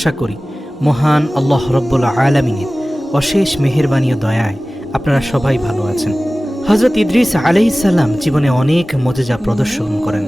আশা করি মহান আল্লাহ রব্বুল আলমিনের অশেষ মেহেরবানি ও দয়ায় আপনারা সবাই ভালো আছেন। হজরত ইদ্রিস আলাইসাল্লাম জীবনে অনেক মজেজা প্রদর্শন করেন।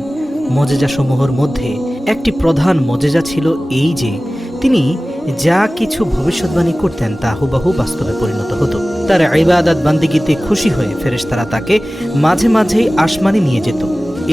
মজেজা সমূহের মধ্যে একটি প্রধান মজেজা ছিল এই যে, তিনি যা কিছু ভবিষ্যৎবাণী করতেন তা হুবাহু বাস্তবে পরিণত হতো। তার ইবাদাত বান্দিগিতে খুশি হয়ে ফেরেশতারা তাকে মাঝে মাঝেই আসমানে নিয়ে যেত।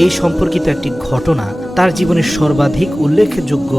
এই সম্পর্কিত একটি ঘটনা তার জীবনের সর্বাধিক উল্লেখযোগ্য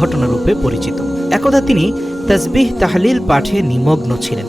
ঘটনারূপে পরিচিত। একদা তিনি তাসবিহ তাহলিল পাঠে নিমগ্ন ছিলেন।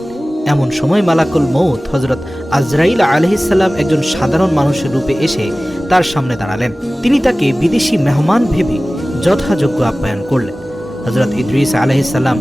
এমন সময় মালাকুল মৌত হজরত আজরাইল আলহিসাল্লাম একজন সাধারণ মানুষের রূপে এসে তার সামনে দাঁড়ালেন। তিনি তাকে বিদেশি মেহমান ভেবে যথাযোগ্য আপ্যায়ন করলেন। হজরত ইদ্রিস আলহিসাল্লাম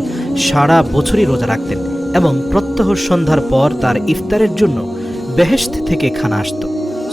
সারা বছরই রোজা রাখতেন এবং প্রত্যহ সন্ধ্যার পর তার ইফতারের জন্য বেহেস্ত থেকে খানা আসত।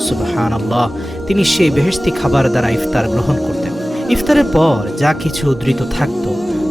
সুবহান আল্লাহ তিনি সেই বেহেস্তি খাবার দ্বারা ইফতার গ্রহণ করতেন। ইফতারের পর যা কিছু উদ্ধৃত থাকত,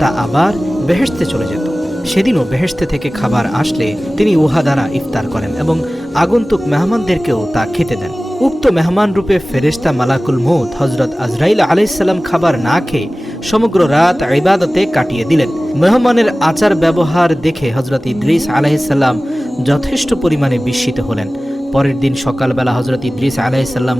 তা আবার বেহেস্তে চলে যেত। সেদিনও বেহেস্তে থেকে খাবার আসলে তিনি উহা দ্বারা ইফতার করেন এবং আগন্তুক মেহমানদেরকেও তা খেতে দেন। উক্ত মেহমান রূপে ফেরেশতা মালাকুল মৌত হজরত আজরাইল আলাইসাল্লাম খাবার না খেয়ে সমগ্র রাত ইবাদতে কাটিয়ে দিলেন। মেহমানের আচার ব্যবহার দেখে হজরত ইদ্রিস আলাইসাল্লাম যথেষ্ট পরিমাণে বিস্মিত হলেন। পরের দিন সকালবেলা হজরত ইদ্রিস আলাইসাল্লাম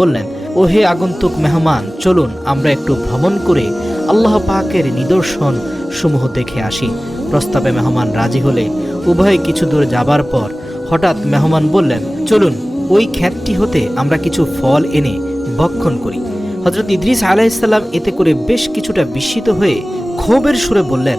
বললেন ও হে আগন্তুক মেহমান, চলুন, আমরা একটু ভ্রমণ করে আল্লাহ পাকের নিদর্শন সমূহ দেখে আসি। প্রস্তাবে মেহমান রাজি হলে উভয়ে কিছু দূর যাবার পর হঠাৎ মেহমান বললেন, চলুন, ওই খ্যাতটি হতে আমরা কিছু ফল এনে ভক্ষণ করি। হজরত ইদ্রিস আলাইসাল্লাম এতে করে বেশ কিছুটা বিস্মিত হয়ে ক্ষোভের সুরে বললেন,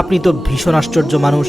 আপনি তো ভীষণ আশ্চর্য মানুষ,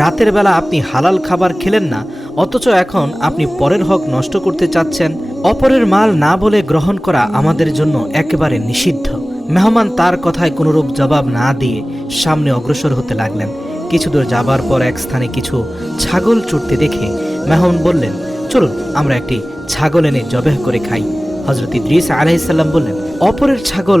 রাতের বেলা আপনি হালাল খাবার খেলেন না অথচ এখন আপনি পরের হক নষ্ট করতে চাচ্ছেন, অপরের মাল না বলে গ্রহণ করা আমাদের জন্য একেবারে নিষিদ্ধ। মেহমান তার কথায় কোনোরূপ জবাব না দিয়ে সামনে অগ্রসর হতে লাগলেন। কিছু দূর যাবার পর এক স্থানে কিছু ছাগল চড়তে দেখে মেহমান বললেন, চলুন, আমরা একটি ছাগল এনে জবেহ করে খাই। হজরত ইদ্রিস আলাইসাল্লাম বললেন, অপরের ছাগল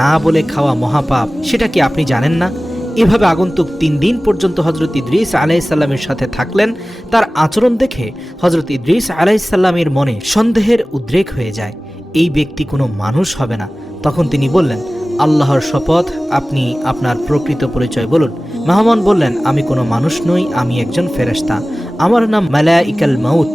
না বলে খাওয়া মহাপাপ, সেটা কি আপনি জানেন না? এভাবে আগন্তুক তিন দিন পর্যন্ত হজরত ইদ্রিস আলাইসাল্লামের সাথে থাকলেন, তার আচরণ দেখে হজরত ইদ্রিস আলাইসাল্লামের মনে সন্দেহের উদ্রেক হয়ে যায়। এই ব্যক্তি কোনো মানুষ হবে না। তখন তিনি বললেন, আল্লাহর শপথ, আপনি আপনার প্রকৃত পরিচয় বলুন। মেহমান বললেন, আমি কোনো মানুষ নই, আমি একজন ফেরেশতা। আমার নাম মালাইকাল মাউত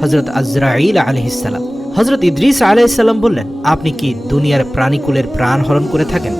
হজরত আজরাইল আলহিসাল্লাম হজরত ইদ্রিস আলাইসাল্লাম বললেন, আপনি কি দুনিয়ার প্রাণীকুলের প্রাণ হরণ করে থাকেন?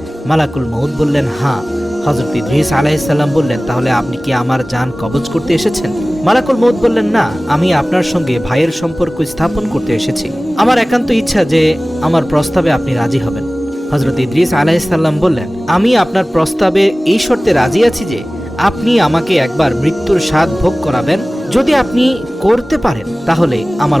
মালাকুল মৌদ বললেন হ্যাঁ। হজরত ইদ্রিস আলাইসাল্লাম বললেন, তাহলে আপনি কি আমার যান কবজ করতে এসেছেন? মালাকুল মৌদ বললেন, না, আমি আপনার সঙ্গে ভাইয়ের সম্পর্ক স্থাপন করতে এসেছি। আমার একান্ত ইচ্ছা যে আমার প্রস্তাবে আপনি রাজি হবেন। হজরত ইদ্রিস আলাইসাল্লাম বললেন, আমি আপনার প্রস্তাবে এই শর্তে রাজি আছি যে আপনি আমাকে একবার মৃত্যুর স্বাদ ভোগ করাবেন। যদি আপনি করতে পারেন, তাহলে আমার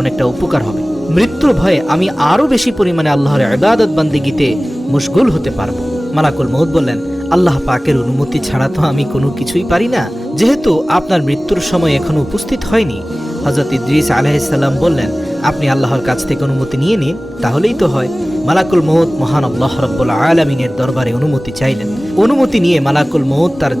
অনেকটা উপকার হবে। মৃত্যুর ভয়ে আমি আরও বেশি পরিমাণে আল্লাহর ইবাদত বান্দিগিতে মুশগুল হতে পারব। মালাকুল মৌদ বললেন আল্লাহ পাকের অনুমতি ছাড়া তো আমি কোনো কিছুই পারি না। যেহেতু আপনার মৃত্যুর সময় এখনও উপস্থিত হয়নি। হজরত ইদ্রিস আলাহিসাল্লাম বললেন, আপনি আল্লাহর কাছ থেকে অনুমতি নিয়ে নিন, তাহলেই তো হয়। মালাকুল মৌত মহান আল্লাহ রব্বুল আলমিনের দরবারে অনুমতি চাইলেন। অনুমতি নিয়ে মালাকুল মৌত তার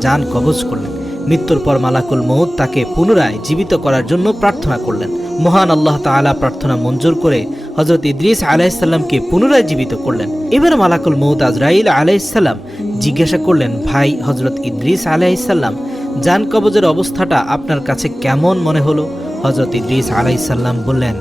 যান কবজ করলেন। মৃত্যুর পর মালাকুল মৌত তাকে পুনরায় জীবিত করার জন্য প্রার্থনা করলেন। মহান আল্লাহ তাআলা প্রার্থনা মঞ্জুর করে হজরত ইদ্রিস আলাইসাল্লামকে পুনরায় জীবিত করলেন। এবার মালাকুল মৌত আজরাইল আলাইসাল্লাম জিজ্ঞাসা করলেন, ভাই হজরত ইদ্রিস আলাইসাল্লাম যান কবজের অবস্থাটা আপনার কাছে কেমন মনে হলো? হজরত ইদ্রিস আলাইসাল্লাম বললেন,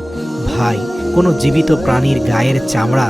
ভাই, কোনো জীবিত প্রাণীর গায়ের চামড়া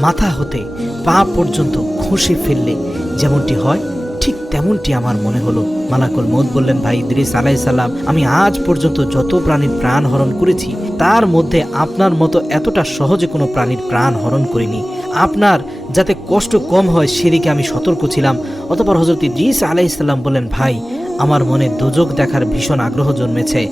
মাথা হতে পা পর্যন্ত খসে ফেললে যেমনটি হয় ঠিক তেমনটি আমার মনে হলো। মালাকুল মত বললেন, ভাই ইদ্রিস আলাইসাল্লাম আমি আজ পর্যন্ত যত প্রাণীর প্রাণ হরণ করেছি তার মধ্যে আপনার মতো এতটা সহজে কোনো প্রাণীর প্রাণ হরণ করিনি। আপনার যাতে কষ্ট কম হয় সেদিকে আমি সতর্ক ছিলাম। অতপর হজরত ইদ্রিস আলাইসাল্লাম বলেন ভাই, আমার মনে দোজক দেখার ভীষণ আগ্রহ জন্মেছে।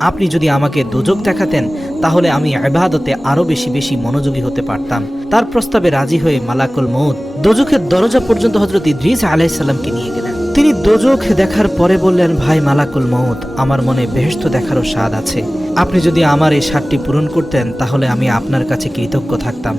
আপনি যদি আমাকে দোজক দেখাতেন, তাহলে আমি আবাদতে আরও বেশি বেশি মনোযোগী হতে পারতাম। তার প্রস্তাবে রাজি হয়ে মালাকুল মৌদ দোজখের দরজা পর্যন্ত হজরত ইদ্রিস আলাইসাল্লামকে নিয়ে গেলেন। তিনি দোজখ দেখার পরে বললেন, ভাই মালাকুল মৌত আমার মনে বেহেস্ত দেখারও স্বাদ আছে। আপনি যদি আমার এই স্বাদটি পূরণ করতেন, তাহলে আমি আপনার কাছে কৃতজ্ঞ থাকতাম।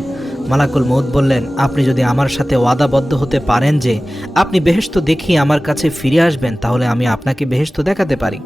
মালাকুল মৌদ বললেন, আপনি যদি আমার সাথে ওয়াদাবদ্ধ হতে পারেন যে, আপনি বেহেস্ত দেখিয়ে আমার কাছে ফিরে আসবেন, তাহলে আমি আপনাকে বেহেস্ত দেখাতে পারি।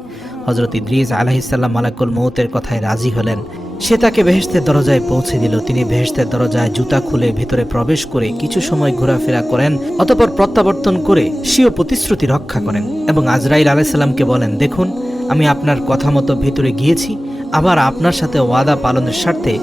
হজরত ইদ্রিস আলাহিসাল্লাম মালাকুল মৌতের কথায় রাজি হলেন। সে তাকে বেহেস্তের দরজায় পৌঁছে দিল। তিনি বেহেস্তের দরজায় জুতা খুলে ভেতরে প্রবেশ করে কিছু সময় ঘোরাফেরা করেন, অতপর প্রত্যাবর্তন করে স্বীয় প্রতিশ্রুতি রক্ষা করেন এবং আজরাইল আলাইসাল্লামকে বলেন, দেখুন, আমি আপনার কথা মতো ভেতরে গিয়েছি, আবার আপনার সাথে ওয়াদা পালনের স্বার্থে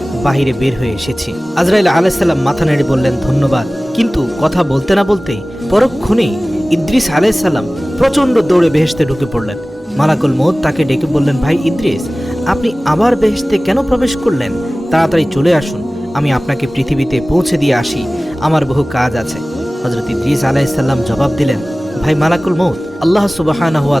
বাহিরে বের হয়ে এসেছি। আজরাইল আলাইসাল্লাম মাথা নেড়ে বললেন, ধন্যবাদ। কিন্তু কথা বলতে না বলতে পরক্ষণেই ইদ্রিস আলাইসাল্লাম প্রচণ্ড দৌড়ে বেহেস্তে ঢুকে পড়লেন। মালাকুল মৌত তাকে ডেকে বললেন, ভাই, ইদ্রিস আপনি আবার বেহেস্তে কেন প্রবেশ করলেন? তাড়াতাড়ি চলে আসুন। আমি আপনাকে পৃথিবীতে পৌঁছে দিয়ে আসি। আমার বহু কাজ আছে। হজরত ইদ্রিস আলাইসাল্লাম জবাব দিলেন, ভাই মালাকুল মৌত আল্লাহ সুবাহানা হুয়া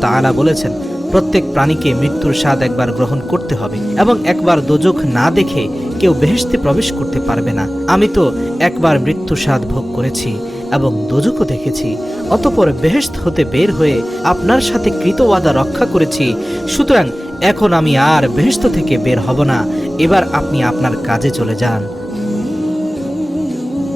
তাআলা বলেছেন, প্রত্যেক প্রাণীকে মৃত্যুর স্বাদ একবার গ্রহণ করতে হবে এবং একবার দোজখ না দেখে কেউ বেহেশতে প্রবেশ করতে পারবে না। আমি তো একবার মৃত্যু স্বাদ ভোগ করেছি এবং দোজখও দেখেছি। অতপর বেহেশত হতে বের হয়ে আপনার সাথে কৃত ওয়াদা রক্ষা করেছি। সুতরাং এখন আমি আর ভেস্ত থেকে বের হব না। এবার আপনি আপনার কাজে চলে যান।